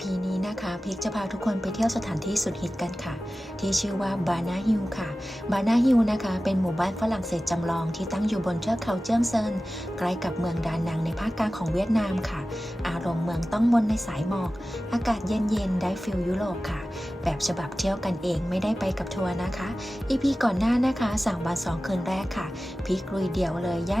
EP นี้ นะคะพิกจะพาทุกคนไปเที่ยวสถานที่สุดฮิตกันค่ะ ที่ชื่อว่าบานาฮิลค่ะบานาฮิลนะคะ เป็นหมู่บ้านฝรั่งเศสจำลองที่ตั้งอยู่บนเทือกเขาเจิ้งเซินใกล้กับเมืองดานังในภาคกลางของเวียดนามค่ะ อารมณ์เมืองต้องมนในสายหมอก อากาศเย็นๆได้ฟิลยุโรปค่ะ แบบฉบับเที่ยวกันเองไม่ได้ไปกับทัวร์นะคะ EP ก่อนหน้านะคะสั่งวันสองคืนแรกค่ะพิกลุยเดี่ยวเลยย่า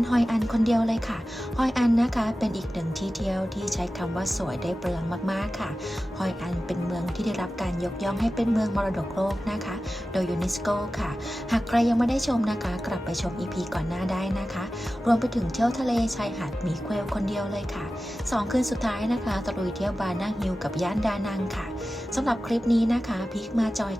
นฮอยอันคนเดียวเลยค่ะฮอยอันนะคะเป็นอีกหนึ่งที่เที่ยวที่ใช้คำว่าสวยได้เปลืองมากๆค่ะฮอยอันเป็นเมืองที่ได้รับการยกย่องให้เป็นเมืองมรดกโลกนะคะ โดยยูเนสโกค่ะ หากใครยังไม่ได้ชมนะคะ กลับไปชม EP ก่อนหน้าได้นะคะ รวมไปถึงเที่ยวทะเลชายหาดมีเควลคนเดียวเลยค่ะสองคืนสุดท้ายนะคะตะลุยเที่ยวบานาฮิลกับย่านดานังค่ะสำหรับคลิปนี้นะคะพีคมาจอย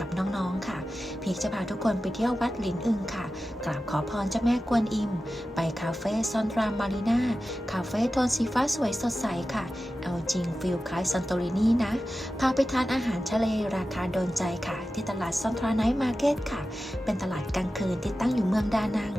กับน้องๆค่ะพีคจะพาทุกคนไปเที่ยววัดหลินอึงค่ะกราบขอพรเจ้าแม่กวนอิม ไปคาเฟ่ซอนรามารีนาคาเฟ่โทนสีฟ้าสวยสดใสค่ะเอาจริงฟิลคล้ายซันโตรินีนะพาไปทานอาหารทะเลราคาโดนใจค่ะ ที่ตลาดซอนทราไนท์มาร์เก็ตค่ะ เป็นตลาดกลางคืนที่ตั้งอยู่เมืองดานัง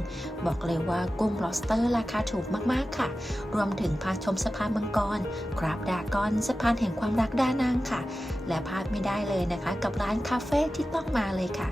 บอกเลยว่ากุ้งลอสเตอร์ราคาถูกมากๆค่ะ รวมถึงพาชมสะพานมังกรกราบดากอนสะพานแห่งความรักดานังค่ะ และพลาดไม่ได้เลยนะคะ กับร้านคาเฟ่ที่ต้องมาเลยค่ะ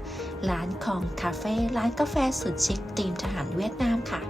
ร้านของคาเฟ่ร้านกาแฟสุดชิคธีมทหารเวียดนามค่ะ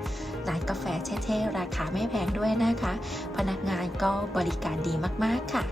ร้านกาแฟเท่ๆ ราคาไม่แพงด้วยนะคะ พนักงานก็บริการดีมากๆค่ะ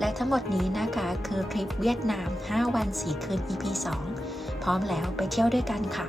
และทั้งหมดนี้นะคะคือทริปเวียดนาม 5 วัน 4 คืน EP 2 พร้อมแล้วไปเที่ยวด้วยกันค่ะ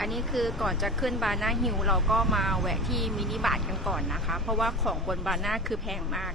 อันนี้คือก่อนจะขึ้นบาน่าฮิลเราก็มาแวะที่มินิบาร์กันก่อนนะคะ เพราะว่าของบนบาน่าคือแพงมาก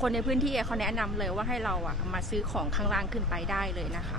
คนในพื้นที่เขาแนะนำเลยว่าให้เราอะมาซื้อของข้างล่างขึ้นไปได้เลยนะคะ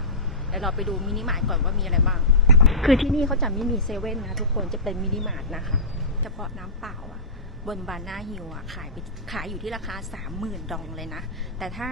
เดี๋ยวเราไปดูมินิมาร์ทก่อนว่ามีอะไรบ้าง คือที่นี่เขาจะไม่มีเซเว่นนะทุกคนจะเป็นมินิมาร์ทนะคะ เฉพาะน้ำเปล่าอะบนบาน่าฮิลอะขายไปขายอยู่ที่ราคา 30,000 ดองเลยนะ แต่ถ้า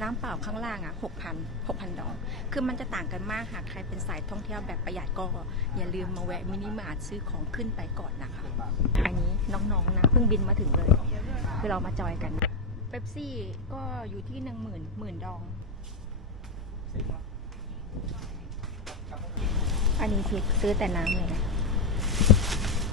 น้ำเปล่าข้างล่างอะ6,000 6,000 ดอง คือมันจะต่างกันมากหากใครเป็นสายท่องเที่ยวแบบประหยัดก็ อย่าลืมมาแวะมินิมาร์ทซื้อของขึ้นไปก่อนนะคะ อันนี้น้องๆนะเพิ่งบินมาถึงเลย คือเรามาจอยกัน ป๊ปซี่ก็อยู่ที่หนึ่งหมื่นหมื่นดอง อันนี้พิกซื้อแต่น้ำเลยนะ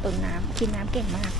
ตุนน้ำกินน้ำเก่งมาก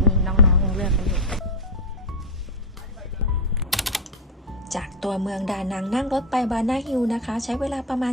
นี่น้องๆยังเลือกกันอยู่ จากตัวเมืองดานังนั่งรถไปบานาฮิลนะคะ ใช้เวลาประมาณ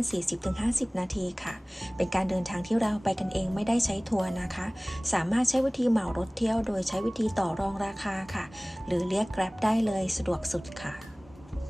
40-50 นาทีค่ะ เป็นการเดินทางที่เราไปกันเองไม่ได้ใช้ทัวร์นะคะ สามารถใช้วิธีเหมารถเที่ยวโดยใช้วิธีต่อรองราคาค่ะ หรือเรียก Grab ได้เลยสะดวกสุดค่ะ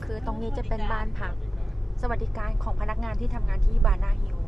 คือตรงนี้จะเป็นบ้านพัก สวัสดิการของพนักงานที่ทำงานที่บานาฮิล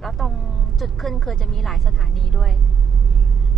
แล้วตรงจุดขึ้นคือจะมีหลายสถานีด้วย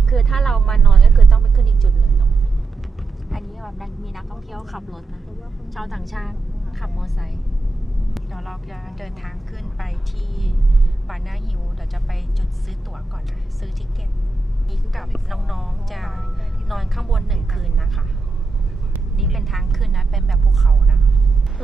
คือถ้าเรามานอนก็คือต้องไปขึ้นอีกจุดหนึ่งอันนี้แบบมีนักท่องเที่ยวขับรถนะชาวต่างชาติขับมอเตอร์ไซค์ เดี๋ยวเราจะเดินทางขึ้นไปที่บานาฮิลเดี๋ยวจะไปจุดซื้อตั๋วก่อนนะซื้อทิเก็ตนี่กับน้องๆจะนอนข้างบนหนึ่งคืนนะคะ นี่เป็นทางขึ้นนะเป็นแบบภูเขานะ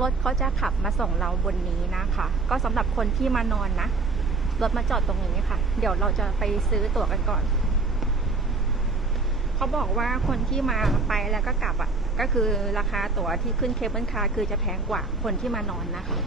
รถเขาจะขับมาส่งเราบนนี้นะคะ ก็สำหรับคนที่มานอนนะรถมาจอดตรงนี้ค่ะ เดี๋ยวเราจะไปซื้อตั๋วกันก่อน เขาบอกว่าคนที่มาไปแล้วก็กลับอะ ก็คือราคาตั๋วที่ขึ้นเคเบิลคาร์คือจะแพงกว่าคนที่มานอนนะคะ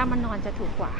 ถ้ามานนอนจะถูกกว่า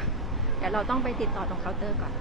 เดี๋ยวเราต้องไปติดต่อตรงเคาน์เตอร์ก่อน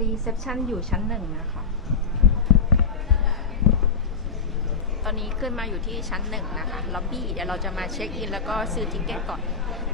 รีเซพชันอยู่ชั้นหนึ่งนะคะ ตอนนี้ขึ้นมาอยู่ที่ชั้นหนึ่งนะคะล็อบบี้เดี๋ยวเราจะมาเช็คอินแล้วก็ซื้อทิเกตก่อน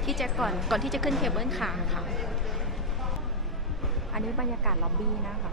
ที่จะก่อนก่อนที่จะขึ้นเคเบิลคาร์ค่ะ อันนี้บรรยากาศล็อบบี้นะคะ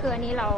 คืออันนี้เรา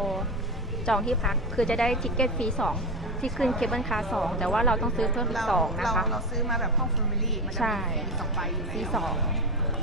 จองที่พักคือจะได้ทิเกตฟรีสอง ที่ขึ้นเคเบิลคาร์สองแต่ว่าเราต้องซื้อเพิ่มอีกสองนะคะ เราเราซื้อมาแบบห้องแฟมิลี่มันจะใช่มีสองใบอยู่ฟรีสอง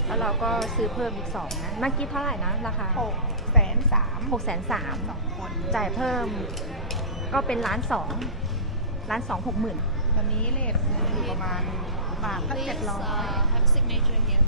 แล้วเราก็ซื้อเพิ่มอีกสองนะเมื่อกี้เท่าไหร่นะราคาหกแสนสามหกแสนสามสองคนจ่ายเพิ่มก็เป็นล้านสองล้านสองหกหมื่นตอนนี้เลทอยู่ประมาณบาทก็เจ็ดร้อย have signature here.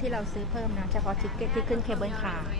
ที่เราซื้อเพิ่มนะเฉพาะทิกเก็ตที่ขึ้นเคเบิลคาร์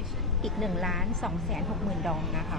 อีก1ล้าน2แสน6หมื่นดองนะคะ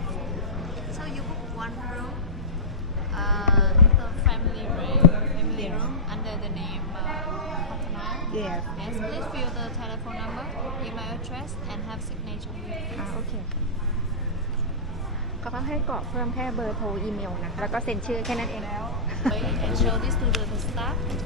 So you book one room, uh, the family room, family room under the name uh, Patna. เย Yes, please fill the telephone number, email address, and have signature here. อ่าโอเคเขาก็ให้กรอกเพิ่มแค่เบอร์โทรอีเมลนะ แล้วก็เซ็นชื่อแค่นั้นเอง แล้ว and show this to the staff. And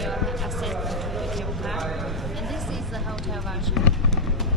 they will access to your card. And this is the hotel voucher.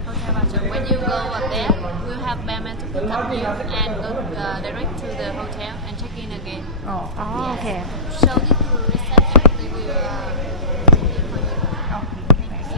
Hotel voucher. When you go up there, we'll have barman to pick up you and go uh, direct to the hotel and check in again. อ๋ออ๋อโอเค Show this to reception. They will uh, check in for you. โอเค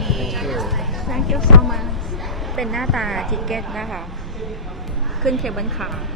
thank you so much เป็นหน้าตาทิเก็ตนะคะ ขึ้นเคเบิลคาร์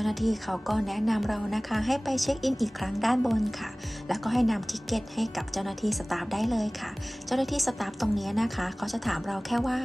จ้าหน้าที่เขาก็แนะนำเรานะคะ ให้ไปเช็คอินอีกครั้งด้านบนค่ะ แล้วก็ให้นำทิเก็ตให้กับเจ้าหน้าที่สตาฟได้เลยค่ะ เจ้าหน้าที่สตาฟตรงนี้นะคะเขาจะถามเราแค่ว่า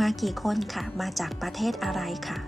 มากี่คนค่ะ มาจากประเทศอะไรค่ะ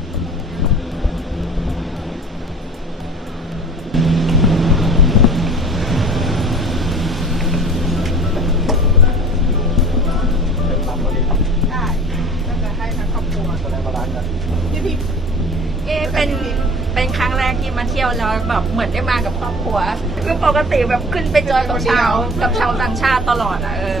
มาเที่ยวแล้วแบบเหมือนได้มากับครอบครัว คือปกติแบบขึ้นไปเจอกับชาวกับชาวต่างชาติตลอดอะเออ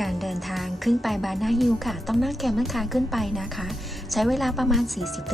การเดินทางขึ้นไปบานาฮิลค่ะ ต้องนั่งแคมปิลคาขึ้นไปนะคะ ใช้เวลาประมาณ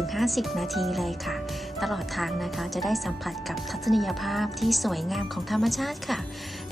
40-50 นาทีเลยค่ะ ตลอดทางนะคะจะได้สัมผัสกับทัศนียภาพที่สวยงามของธรรมชาติค่ะ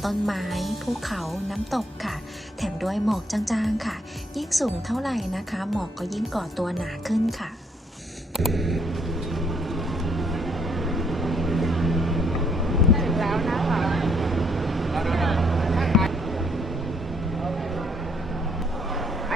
ต้นไม้ภูเขาน้ำตกค่ะ แถมด้วยหมอกจางๆค่ะ ยิ่งสูงเท่าไหร่นะคะ หมอกก็ยิ่งก่อตัวหนาขึ้นค่ะ อัน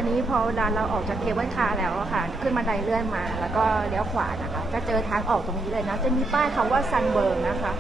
นี้พอเวลาเราออกจากเคเบิลคาร์แล้วอะค่ะ ขึ้นบันไดเลื่อนมา แล้วก็เลี้ยวขวานะคะ จะเจอทางออกตรงนี้เลยนะ จะมีป้ายคำว่าซันเบิร์นะคะ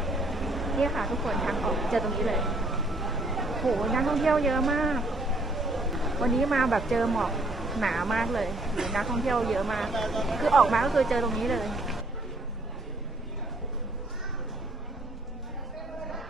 นี่ค่ะ ทุกคนทางออกเจอตรงนี้เลยโหนักท่องเที่ยวเยอะมาก วันนี้มาแบบเจอหมอก หนามากเลยหรือนักท่องเที่ยวเยอะมาก คือออกมาก็คือเจอตรงนี้เลย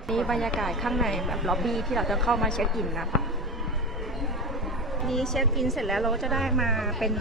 นี่บรรยากาศข้างในแบบล็อบบี้ที่เราจะเข้ามาเช็คอินนะคะนี่เช็คอินเสร็จแล้วเราจะได้มาเป็น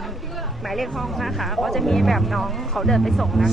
หมายเลขห้องนะคะ ก็จะมีแบบน้องเขาเดินไปส่งนะ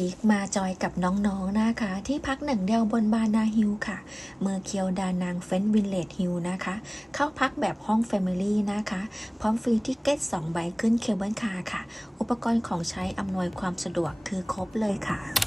พีคมาจอยกับน้องๆนะคะ ที่พักหนึ่งเดียวบนบานาฮิลค่ะ เมื่อเคียวดานางเฟนวินเลดฮิลนะคะ เข้าพักแบบห้องแฟมิลี่นะคะ พร้อมฟรีทิเก็ต2ใบขึ้นเคเบิลคาร์ค่ะ อุปกรณ์ของใช้อำนวยความสะดวกคือครบเลยค่ะ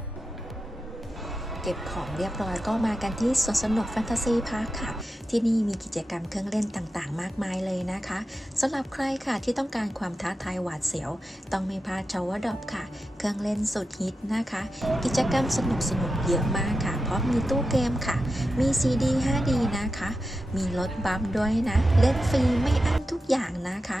เก็บของเรียบร้อยก็มากันที่สวนสนุกแฟนตาซีพาร์คค่ะ ที่นี่มีกิจกรรมเครื่องเล่นต่างๆ มากมายเลยนะคะสำหรับใครค่ะที่ต้องการความท้าทายหวาดเสียว ต้องไม่พลาดชาวดอปค่ะ เครื่องเล่นสุดฮิตนะคะ กิจกรรมสนุกสนุกเยอะมากค่ะ เพราะมีตู้เกมค่ะ มีซีดี 5D นะคะ มีรถบัมป์ด้วยนะ เล่นฟรีไม่อั้นทุกอย่างนะคะ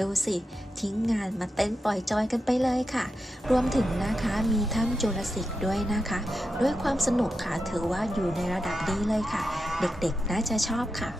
ดูสิทิ้งงานมาเต้นปล่อยจอยกันไปเลยค่ะ รวมถึงนะคะมีถ้ำจูราสิกด้วยนะคะ ด้วยความสนุกค่ะ ถือว่าอยู่ในระดับดีเลยค่ะ เด็กๆน่าจะชอบค่ะ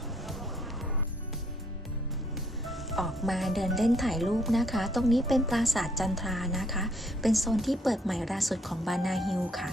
ออกมาเดินเล่นถ่ายรูปนะคะ ตรงนี้เป็นปราสาทจันทรานะคะ เป็นโซนที่เปิดใหม่ล่าสุดของบานาฮิลค่ะ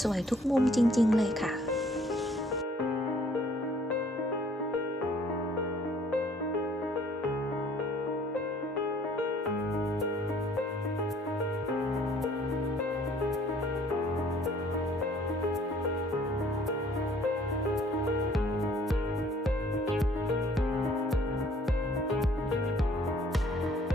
สวยทุกมุมจริง ๆ เลยค่ะ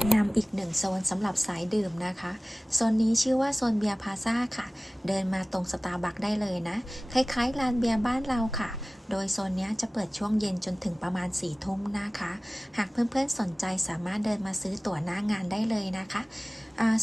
นะนำอีกหนึ่งโซนสำหรับสายดื่มนะคะ โซนนี้ชื่อว่าโซนเบียร์พาซาค่ะ เดินมาตรงสตาร์บัคได้เลยนะ คล้ายๆร้านเบียร์บ้านเราค่ะ โดยโซนนี้จะเปิดช่วงเย็นจนถึงประมาณ4ี่ทุ่มนะคะ หากเพื่อนๆสนใจสามารถเดินมาซื้อตั๋วหน้างานได้เลยนะคะ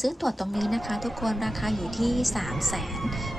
ซื้อตั๋วตรงนี้นะคะ ทุกคนราคาอยู่ที่ 3 5 0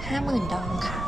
0 0 0ดองค่ะ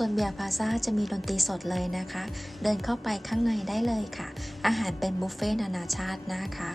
ส่วนเบียร์พาซาจะมีดนตรีสดเลยนะคะ เดินเข้าไปข้างในได้เลยค่ะ อาหารเป็นบุฟเฟ่ต์นานาชาตินะคะ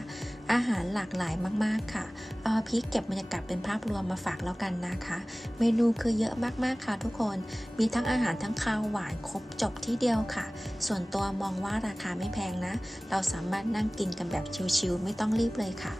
อาหารหลากหลายมากๆค่ะเอาพีคเก็บบรรยากาศเป็นภาพรวมมาฝากแล้วกันนะคะ เมนูคือเยอะมากๆค่ะทุกคน มีทั้งอาหารทั้งคาวหวานครบจบที่เดียวค่ะ ส่วนตัวมองว่าราคาไม่แพงนะ เราสามารถนั่งกินกันแบบชิลๆไม่ต้องรีบเลยค่ะ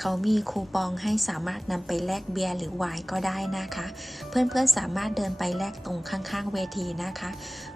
เขามีคูปองให้สามารถนำไปแลกเบียร์หรือไวน์ก็ได้นะคะ เพื่อนๆสามารถเดินไปแลกตรงข้างๆ เวทีนะคะ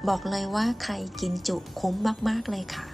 บอกเลยว่าใครกินจุคุ้มมากๆเลยค่ะ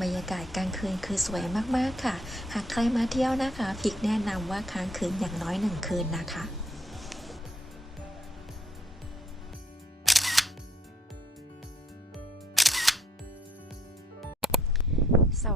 บรรยากาศกลางคืนคือสวยมาก ๆ ค่ะ หากใครมาเที่ยวนะคะ พิกแนะนำว่าค้างคืนอย่างน้อยหนึ่งคืนนะคะ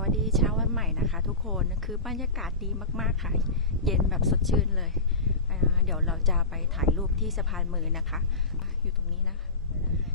วัสดีเช้าวันใหม่นะคะ ทุกคนคือบรรยากาศดีมากๆค่ะ เย็นแบบสดชื่นเลยอ่าเดี๋ยวเราจะไปถ่ายรูปที่สะพานมือนะคะอะอยู่ตรงนี้นะคะ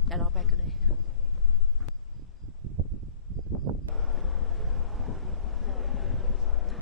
เดี๋ยวเราไปกันเลย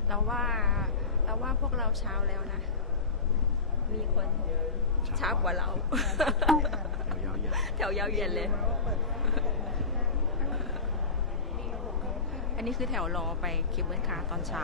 เราว่าเราว่าพวกเราเช้าแล้วนะ มีคนเช้ากว่าเรา แถวยาวเหยียดเลย อันนี้คือแถวรอไปเคเบิลคาร์ตอนเช้า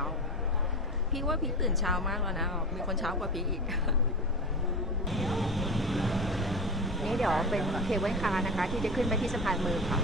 พี่ว่าพี่ตื่นเช้ามากแล้วนะ มีคนเช้ากว่าพี่อีก นี่เดี๋ยวเป็นเคเบิลคาร์นะคะ ที่จะขึ้นไปที่สะพานมือค่ะ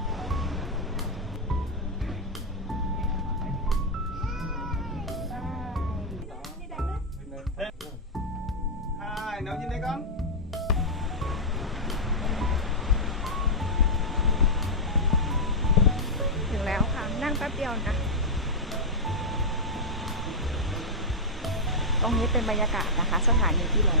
รงนี้เป็นบรรยากาศนะคะ สถานีที่ลง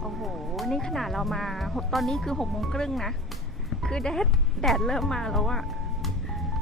โอ้โห นี่ขนาดเรามาตอนนี้คือหกโมงครึ่งนะ คือแดดแดดเริ่มมาแล้วอะ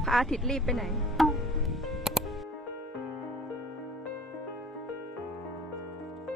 พระอาทิตย์รีบไปไหน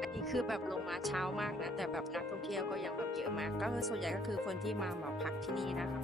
อันนี้คือแบบลงมาเช้ามากนะ แต่แบบนักท่องเที่ยวก็ยังแบบเยอะมาก ก็คือส่วนใหญ่ก็คือคนที่มาแบบพักที่นี่นะคะ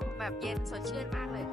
มแบบเย็นสดชื่นมากเลย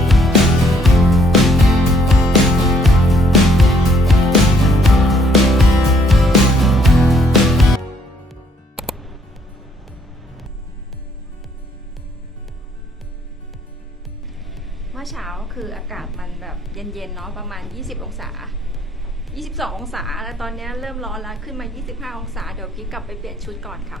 ตอนนี้เริ่มร้อนแล้วขึ้นมา 25 องศา เดี๋ยวพี่กลับไปเปลี่ยนชุดก่อนค่ะ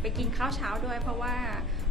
ไปกินข้าวเช้าด้วย เพราะว่า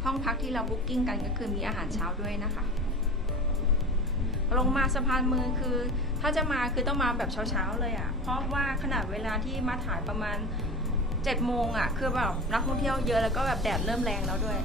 ห้องพักที่เราบุ๊กกิ้งกันก็คือมีอาหารเช้าด้วยนะคะ ลงมาสะพานมือคือ ถ้าจะมาคือต้องมาแบบเช้าๆเลยอะ่ะ เพราะว่าขนาดเวลาที่มาถ่ายประมาณ7โมงอะ่ะ คือแบบนักท่องเที่ยวเยอะแล้วก็แบบแดดเริ่มแรงแล้วด้วย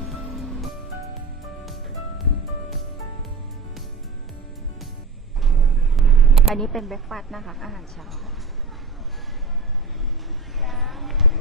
อันนี้เป็นเบรกฟาสต์นะคะ อาหารเช้า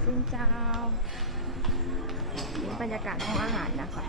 ซึ่งเจ้านี่บรรยากาศห้องอาหารนะคะ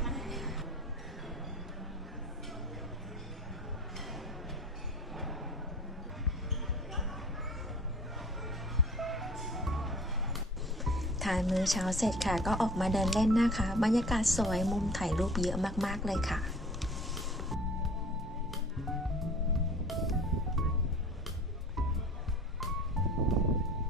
ทานมื้อเช้าเสร็จค่ะ ก็ออกมาเดินเล่นนะคะ บรรยากาศสวยมุมถ่ายรูปเยอะมาก ๆ เลยค่ะ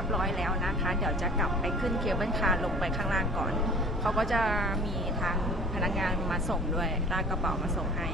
รียบร้อยแล้วนะคะ เดี๋ยวจะกลับไปขึ้นเคเบิลคาร์ลงไปข้างล่างก่อน เขาก็จะมีทางพนักงานมาส่งด้วยลากกระเป๋ามาส่งให้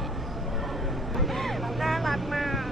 น่ารักมาก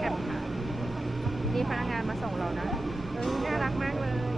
แอบค่ะนี่พนักงานมาส่งเรานะเฮ้ยน่ารักมากเลย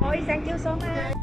โอ้ย thank you so much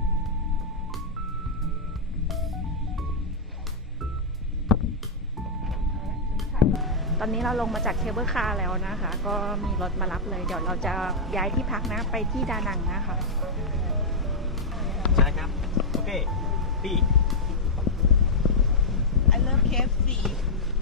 เราลงมาจากเคเบิลคาร์แล้วนะคะ ก็มีรถมารับเลย เดี๋ยวเราจะย้ายที่พักนะไปที่ดานังนะคะใช่ครับ โอเคพี่ I love KFC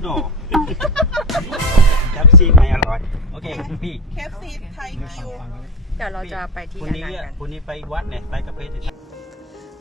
no จับซีไม่อร่อย โอเคพี่ KFC ไทยกิว เดี๋ยวเราจะไปที่คุณดานี้นังกันคุณนี้ไปวัดเนี่ย ไปกับเพื่อน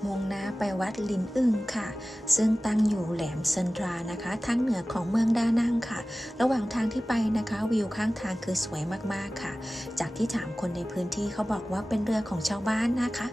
มุ่งหน้าไปวัดลินอึงค่ะ ซึ่งตั้งอยู่แหลมเซนทรานะคะ ทางเหนือของเมืองดานังค่ะ ระหว่างทางที่ไปนะคะ วิวข้างทางคือสวยมากๆค่ะ จากที่ถามคนในพื้นที่เขาบอกว่าเป็นเรือของชาวบ้านนะคะ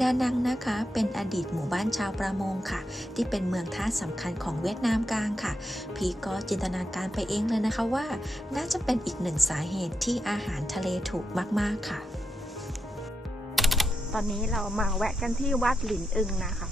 ดานังนะคะเป็นอดีตหมู่บ้านชาวประมงค่ะ ที่เป็นเมืองท่าสำคัญของเวียดนามกลางค่ะ พีก็จินตนาการไปเองเลยนะคะว่า น่าจะเป็นอีกหนึ่งสาเหตุที่อาหารทะเลถูกมากๆค่ะ ตอนนี้เรามาแวะกันที่วัดหลินอึงนะคะ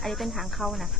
อันนี้เป็นทางเข้านะ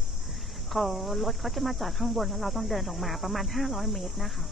ขอรถเขาจะมาจอดข้างบนแล้วเราต้องเดินออกมาประมาณ 500 เมตรนะคะ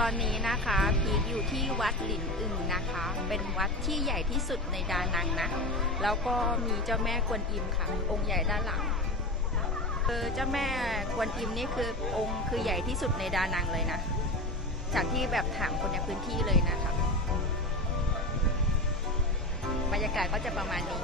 ตอนนี้นะคะพีคอยู่ที่วัดหลินอึงนะคะ เป็นวัดที่ใหญ่ที่สุดในดานังนะ แล้วก็มีเจ้าแม่กวนอิมค่ะ องค์ใหญ่ด้านหลัง คือเจ้าแม่กวนอิมนี่คือองค์คือใหญ่ที่สุดในดานังเลยนะ จากที่แบบถามคนในพื้นที่เลยนะคะบรรยากาศก็จะประมาณนี้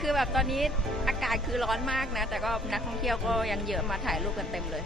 คือแบบตอนนี้อากาศคือร้อนมากนะ แต่ก็นักท่องเที่ยวก็ยังเยอะมาถ่ายรูปกันเต็มเลย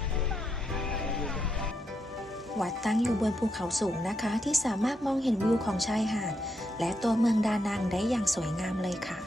วัดตั้งอยู่บนภูเขาสูงนะคะ ที่สามารถมองเห็นวิวของชายหาด และตัวเมืองดานังได้อย่างสวยงามเลยค่ะ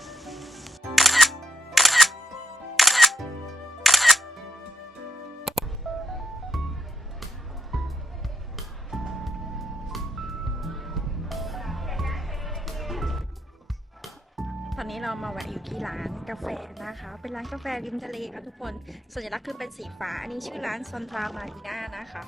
อนนี้เรามาแวะอยู่ที่ร้านกาแฟนะคะ เป็นร้านกาแฟริมทะเลค่ะทุกคนสัญลักษณ์คือเป็นสีฟ้า อันนี้ชื่อร้านซอนทรามารีน่านะคะ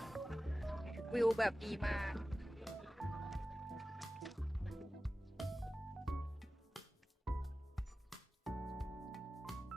วิวแบบดีมาก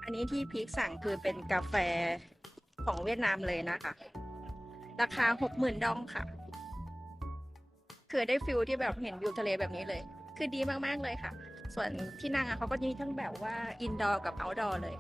อันนี้ที่พีคสั่งคือเป็นกาแฟของเวียดนามเลยนะคะ ราคาหกหมื่นดองค่ะ คือได้ฟิลที่แบบเห็นวิวทะเลแบบนี้เลย คือดีมาก ๆ เลยค่ะ ส่วนที่นั่งอะเขาก็มีทั้งแบบว่าอินดอร์กับเอาท์ดอร์เลย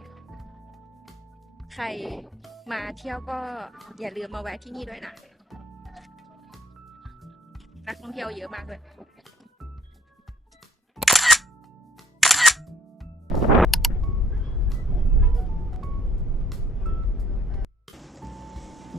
ใครมาเที่ยวก็อย่าลืมมาแวะที่นี่ด้วยนะ นักท่องเที่ยวเยอะมากเลย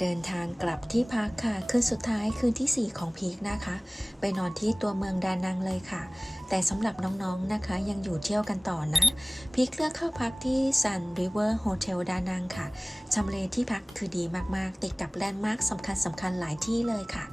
เดินทางกลับที่พักค่ะ คืนสุดท้ายคืนที่ 4 ของพีคนะคะ ไปนอนที่ตัวเมืองดานังเลยค่ะ แต่สำหรับน้องๆนะคะยังอยู่เที่ยวกันต่อนะ พีคเลือกเข้าพักที่ Sun River Hotel ดานังค่ะทำเลที่พักคือดีมากๆ ติดกับแลนด์มาร์คสำคัญสำคัญหลายที่เลยค่ะ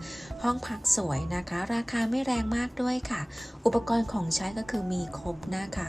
ห้องพักสวยนะคะ ราคาไม่แรงมากด้วยค่ะ อุปกรณ์ของใช้ก็คือมีครบนะคะ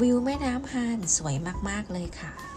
วิวแม่น้ำฮานสวยมากๆเลยค่ะ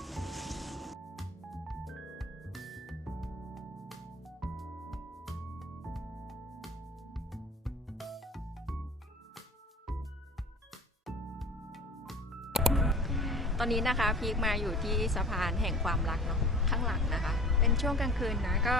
ตอนนี้นะคะพีคมาอยู่ที่สะพานแห่งความรักเนาะข้างหลังนะคะ เป็นช่วงกลางคืนนะก็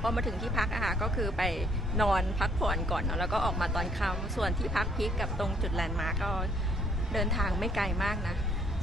พอมาถึงที่พักอะค่ะก็คือไปนอนพักผ่อนก่อนเนาะแล้วก็ออกมาตอนค่ำส่วนที่พักพีคกับตรงจุดแลนด์มาร์กก็เดินทางไม่ไกลมากนะ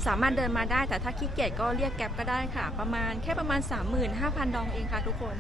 สามารถเดินมาได้แต่ถ้าขี้เกียจก็เรียกแก๊ปก็ได้ค่ะ ประมาณแค่ประมาณ 35,000 ดองเองค่ะทุกคน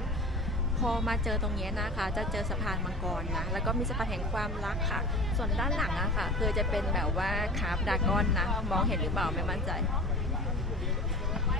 พอมาเจอตรงนี้นะคะ จะเจอสะพานมังกรนะ แล้วก็มีสะพานแห่งความรักค่ะ ส่วนด้านหลังอะค่ะคือจะเป็นแบบว่าคาบดากอนนะ มองเห็นหรือเปล่าไม่มั่นใจ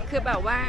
คือแบบว่า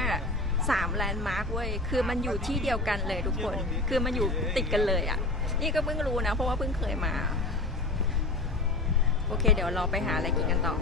สามแลนด์มาร์กเว้ย คือมันอยู่ที่เดียวกันเลยทุกคน คือมันอยู่ติดกันเลยอะนี่ก็เพิ่งรู้นะ เพราะว่าเพิ่งเคยมา โอเค เดี๋ยวเราไปหาอะไรกินกันต่อ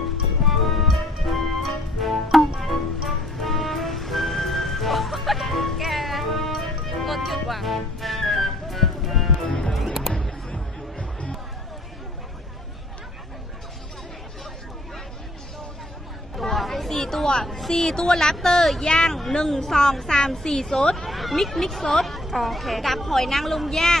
ตัวแรปเตอร์ย่างหนึ่งสองสามสี่ซดมิกมิกซดโอเคกับหอยนางรมย่าง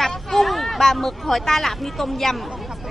กับกุ้งบะหมึกหอยตาหลับมีต้มย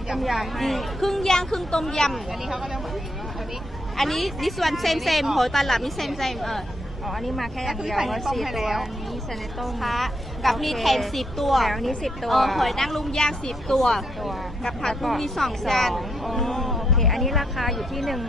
ต้มยำำอืมครึ่งย่างครึ่งต้มยอันนี้เขาก็จะเหมือนอันนี้ำอันนี้ this one same same หอยตาหลับนี่ same same เอออ๋อ อันนี้มาแค่อย่างเดียวก็คือใส่ในต้มสี่ให้ตัแล้ววอันนี้ใส่ในต้มค่ะกับมีแถมสิบตัวแถวนี้สิบตัวเออหอยนางรมย่างสิบตัวตัวกับผักบุ้งมีสองสจาอนงอ๋อโอเค อันนี้ราคาอยู่ที่หนึ่ง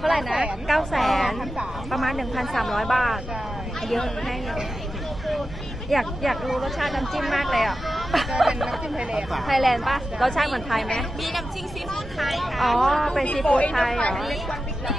เท่าไหร่นะเก้าแสนประมาณ 1,300 บาทใช่เยอะให้เยอะอยากอยากรู้รสชาติน้ำจิ้มมากเลยอะจะเป็นน้ำจิ้มไทยแลนด์ไทยแลนด์ป่ะรสชาติเหมือนไทยไหมมีน้ำจิ้มซีฟู้ดไทยค่ะอ๋อเป็นซีฟู้ดไทยเหรอมีกุ้งผู้ใหญ่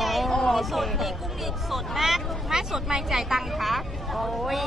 อ๋อมีสดมีกุ้งมีสดมากไม่สดไม่จ่ายตังค์ค่ะโอ้ย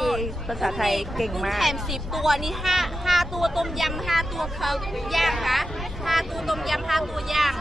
ภาษาไทยเก่งกุ้งมากแถมสิบตัวนี่ห้าห้าตัวต้มยำห้าตัวเขาย่างค่ะห้าตัวต้มยำห้าตัวย่าง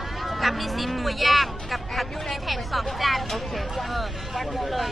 กับมีสิบตัวย่างกับผัดยูในแถมสองจานโอเคเออวันดูเลย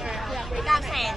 เก้าแสน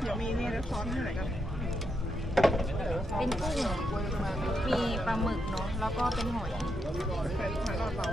เดี๋ยวมีนี่แล้วซ้อนให้หน่อยกันเป็นกุ้ง มีปลาหมึกเนาะ แล้วก็เป็นหอยเป็นหอยหลอดเปล่า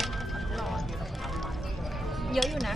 เยอะอยู่นะ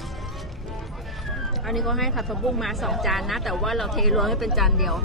อันนี้ก็ให้ผัดผักบุ้งมาสองจานนะ แต่ว่าเราเทรวมให้เป็นจานเดียว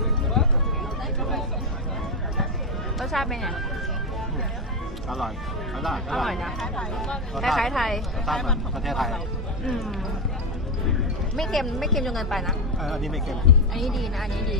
รสชาติเป็นไง อร่อยอร่อยอร่อยนะรสคชาล้ายติๆไทยรสชาติเหมือนประเทศไทยอืมไม่เค็มไม่เค็มจนเกินไปนะเอออันนี้ไม่เค็มอันนี้ดีนะอันนี้ดี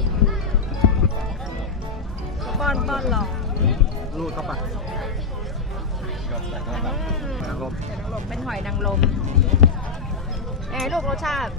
ป้อนป้อนลองรูดเข้าไปหยดใส่เข้าไปน้ำลมเป็นหอยนางรมเอ้ลูกรสชาติ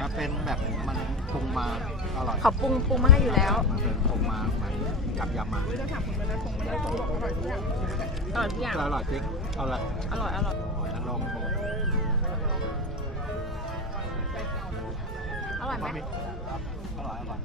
ถ้าเป็นแบบมันปรุงมาอร่อยเขาปรุงปรุงมาให้อยู่แล้วมันเป็นปรุงมาเหมือน กับยำมาจะถามผมไปแล้วคงไม่ได้เขาบอกอร่อยทุกอย่างอร่อยทุกอย่างอร่อยจริงเอาละอร่อยอร่อยหอยนางรมอร่อยไหมอร่อยอร่อย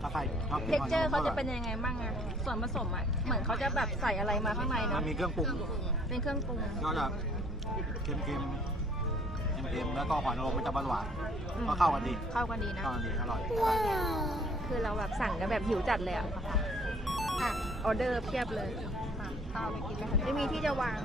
ถ้าใครชอบกินเท็กหอยเจอร์นเขางรจะมเป็นยังไงบ้างอะส่วนผสมอะเหมือนเขาจะแบบใส่อะไรมาข้างในมัเนาะนมีเครื่องปรุงเป็นเครื่องปรุงก็จะเค็มๆเค็มๆเค็มๆแล้วก็หอยนางรมมันจะหวานอืมๆก็เข้ากันดี เข้ากันดีนะเข้ากันดีอร่อย คือเราแบบสั่งกันแบบหิวจัดเลยอะอะออเดอร์เพียบเลยข้าวไม่กินไหมคะไม่มีที่จะวาง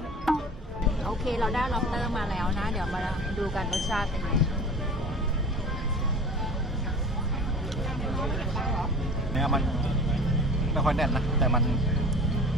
โอเคเราได้ล็อบสเตอร์มาแล้วนะ เดี๋ยวมาดูกันรสชาติเป็นไงเนื้อมันไม่ค่อยแน่นนะ แต่มัน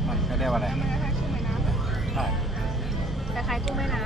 มันไม่ได้ว่าอะไรมันคล้ายๆกุ้งแม่น้ำแต่ใช่คล้ายๆกุ้งแม่น้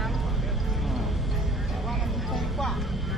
อืมแต่ว่ามันคงกว่า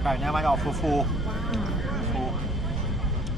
ไก่เนี้ยมันจะออกฟูฟูำอืม ฟู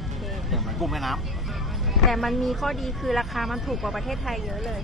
โอเค เดี๋ยวเหมือน กุ้งแม่น้แต่มันมีข้อดีคือราคามันถูกกว่าประเทศไทยเยอะเลย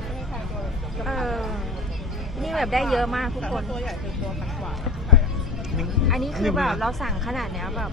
ไม่ได้ทานตัวเออนี่แบบได้เยอะมากทุกแต่คว่านตัวใหญ่คือตัวพันกว่าใช่อะำนิ่งอันนี้คือแบบเราสั่งขนาดเนี้ยแบบ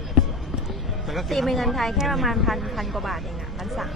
แต่ก็ตีเป็นเงินไทยแค่ประมาณพันพันกว่าบาทเองอะพันสาม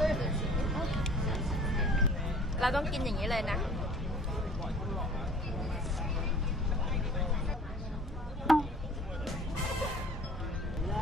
เราต้องกินอย่างนี้เลยนะ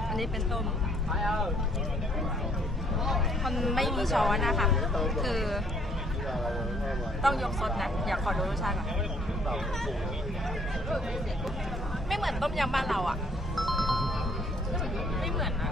อันนี้เป็นต้ม มัน ไม่มีช้อนนะคะคือ ต้องยกซดนะ อยากขอดูรสชาติก่อนไม่เหมือนต้มยำบ้านเราอะไม่เหมือนนะ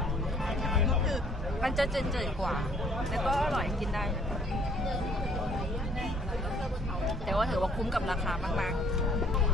คือมันจะจืดๆกว่า แล้วก็อร่อยกินได้แต่ว่าถือว่าคุ้มกับราคามาก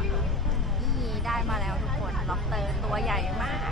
ๆนี่ได้มาแล้วทุกคนล็อบเตอร์ตัวใหญ่มาก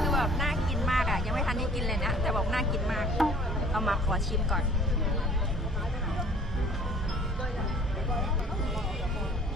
คือแบบน่ากินมากอะ ยังไม่ทันได้กินเลยนะ แต่บอกน่ากินมาก เอามาขอชิมก่อน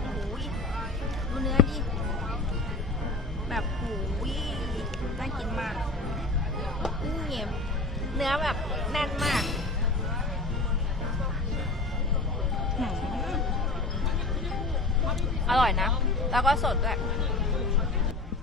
โอ้ยดูเนื้อดิ แบบโอ้ยน่ากินมากนี่เนื้อแบบแน่นมากอร่อยนะ แล้วก็สดด้วย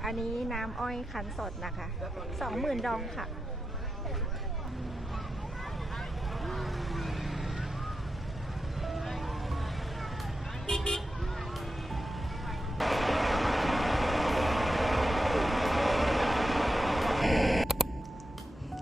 อันนี้น้ำอ้อยคั้นสดนะคะ สองหมื่นดองค่ะ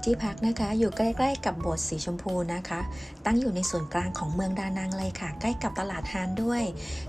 ที่พักนะคะ อยู่ใกล้ๆกับโบสถ์สีชมพูนะคะ ตั้งอยู่ในส่วนกลางของเมืองดานังเลยค่ะ ใกล้กับตลาดฮานด้วย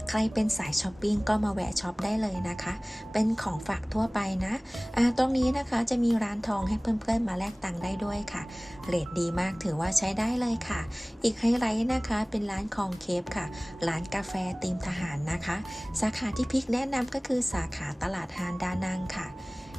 ใครเป็นสายช้อปปิ้งก็มาแวะช็อปได้เลยนะคะ เป็นของฝากทั่วไปนะอ่าตรงนี้นะคะจะมีร้านทองให้เพื่อนๆมาแลกตังค์ได้ด้วยค่ะเรทดีมากถือว่าใช้ได้เลยค่ะ อีกไฮไลท์นะคะเป็นร้านคองเคฟค่ะ ร้านกาแฟตีมทหารนะคะ สาขาที่พิกแนะนำก็คือสาขาตลาดฮานดานังค่ะ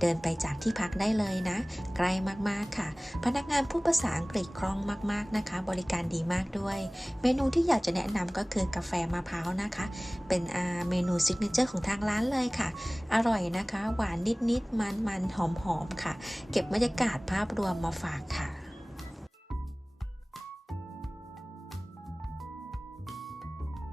เดินไปจากที่พักได้เลยนะ ใกล้มากๆค่ะ พนักงานพูดภาษาอังกฤษคล่องมากๆนะคะ บริการดีมากด้วย เมนูที่อยากจะแนะนำก็คือกาแฟมะพร้าวนะคะ เป็นเมนูซิกเนเจอร์ของทางร้านเลยค่ะ อร่อยนะคะ หวานนิดๆมันๆหอมๆค่ะ เก็บบรรยากาศภาพรวมมาฝากค่ะ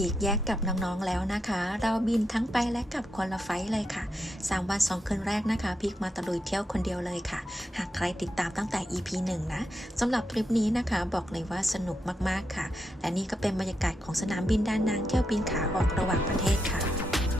พีกแยกกับน้องๆแล้วนะคะ เราบินทั้งไปและกลับคนละไฟล์เลยค่ะ 3 วัน 2 คืนแรกนะคะ พีกมาตะลุยเที่ยวคนเดียวเลยค่ะ หากใครติดตามตั้งแต่ EP 1 นะสำหรับทริปนี้นะคะ บอกเลยว่าสนุกมากๆค่ะ และนี่ก็เป็นบรรยากาศของสนามบินด้านนางเที่ยวบินขาออกระหว่างประเทศค่ะ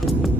ถึ